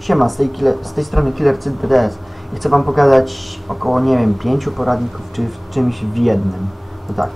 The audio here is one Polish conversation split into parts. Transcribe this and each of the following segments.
Siema, z tej, killer, z tej strony Killer CDS i chcę Wam pokazać około, nie wiem, pięciu poradników, czy w czymś w jednym. No tak.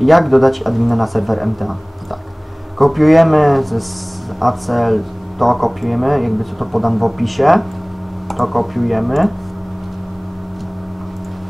Jak dodać admina na serwer MTA? No tak. Kopiujemy z, z ACL, to kopiujemy, jakby co to podam w opisie. To kopiujemy.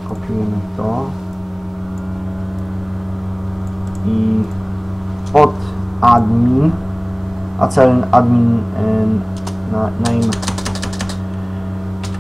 Kopiujemy to. I pod admin, ACL admin y, na, name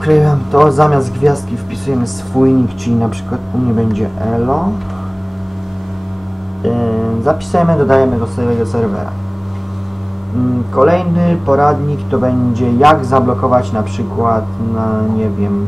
wklejam to, zamiast gwiazdki wpisujemy swój nick, czyli na przykład u mnie będzie elo. Yy, zapisujemy, dodajemy do swojego serwera. Yy, Kolejny poradnik to będzie jak zablokować na przykład na, nie wiem,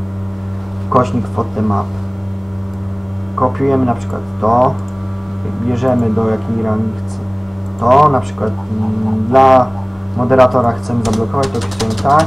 kośnik fotemap. Kopiujemy na przykład to, bierzemy do jakiej chcemy to, na przykład mm, dla moderatora chcemy zablokować, to pisujemy tak.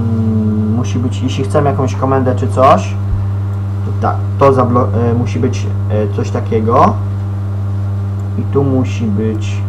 Mm, musi być, jeśli chcemy jakąś komendę czy coś, to tak, to e, musi być e, coś takiego. I tu musi być.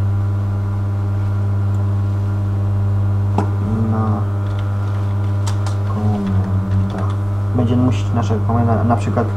Będzie musić nasza komenda na przykład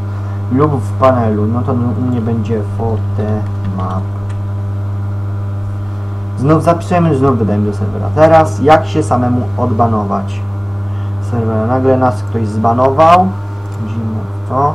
lub w panelu, no to u mnie będzie fotemap. Znów zapisujemy, znów dodajemy do serwera. Teraz jak się samemu odbanować serwera. Nagle nas ktoś zbanował. Wchodzimy w to.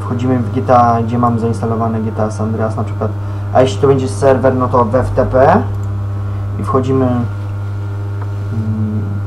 Wchodzimy w GTA, gdzie mam zainstalowane GTA San Andreas na przykład. A jeśli to będzie serwer, no to w FTP. I wchodzimy... mm,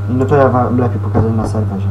No to ja wam lepiej pokażę na serwerze.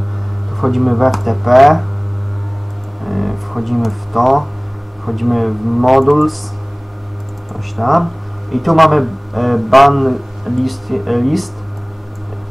Wchodzimy w FTP. Yy, Wchodzimy w to. Wchodzimy w modules. Coś tam. I tu mamy e, ban list, e, list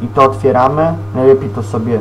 i to otwieramy. Najlepiej to sobie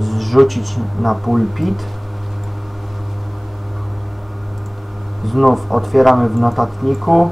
zrzucić na pulpit. Znów otwieramy w notatniku.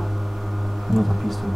Nie zapisuj.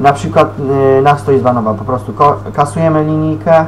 Na przykład y, nas to jest banowa. Po prostu kasujemy linijkę.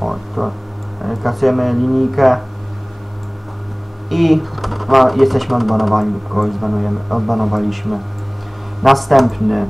O, to y, kasujemy linijkę. I ma, jesteśmy odbanowani kogoś zbanujemy, odbanowaliśmy. Następny.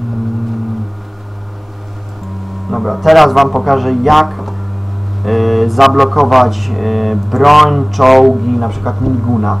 Mm. Dobra, teraz Wam pokażę jak y, zablokować y, broń, czołgi, na przykład miniguna.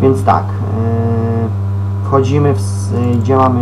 Więc tak, y, wchodzimy w, y, gdzie mamy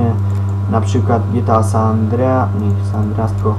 na przykład GTA San Andreas, nie San Andreas, tylko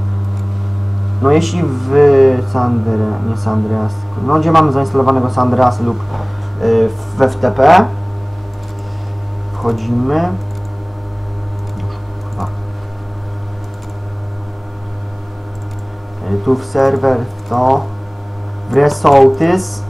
no jeśli w San Andreas, nie San Andreas, tylko- no gdzie mamy zainstalowanego San Andreas lub y, w FTP wchodzimy Już, chyba. Y, tu w serwer to w Resortys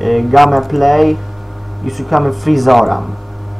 y, Game Play i szukamy Freezoram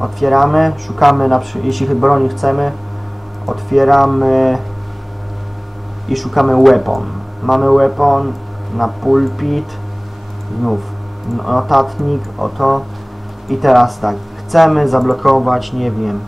otwieramy, szukamy na jeśli broni chcemy otwieramy i szukamy weapon. Mamy weapon na pulpit znów notatnik oto. I teraz tak chcemy zablokować nie wiem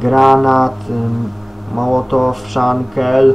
granat mołotow, szankel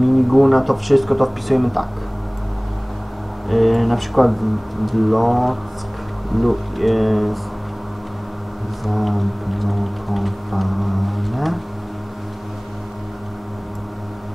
miniguna to wszystko to wpisujemy tak. Yy, na przykład block lu, jest zablokowane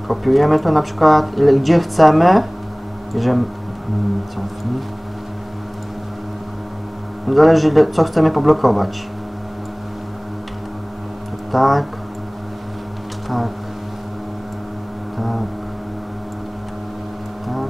kopiujemy to na przykład ile, gdzie chcemy jeżeli mm, cofnij. Zależy co chcemy poblokować. Tak tak tak tak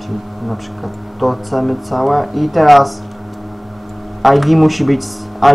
czyli na przykład to chcemy całe i teraz ID musi być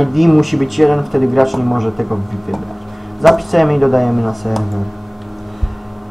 ID musi być jeden, wtedy gracz nie może tego wybrać. Zapisujemy i dodajemy na serwer.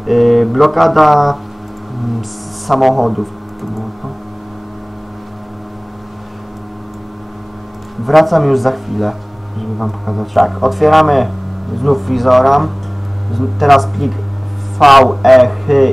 Yy, blokada mm, samochodów. Wracam już za chwilę, żeby Wam pokazać. Tak, otwieramy znów Freezoram. Z- Teraz plik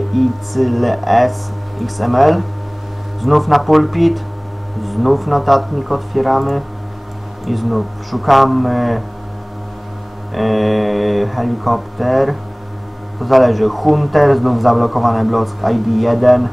VEHICLS XML. Znów na pulpit. Znów notatnik otwieramy. I znów szukamy e, helikopter. To zależy. Hunter, znów zablokowany blok ID1.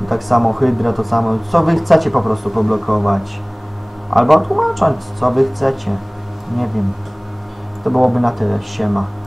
Tu tak samo Hydra, to samo. Co wy chcecie po prostu poblokować. Albo tłumacząc, co wy chcecie. Nie wiem. To byłoby na tyle. Siema.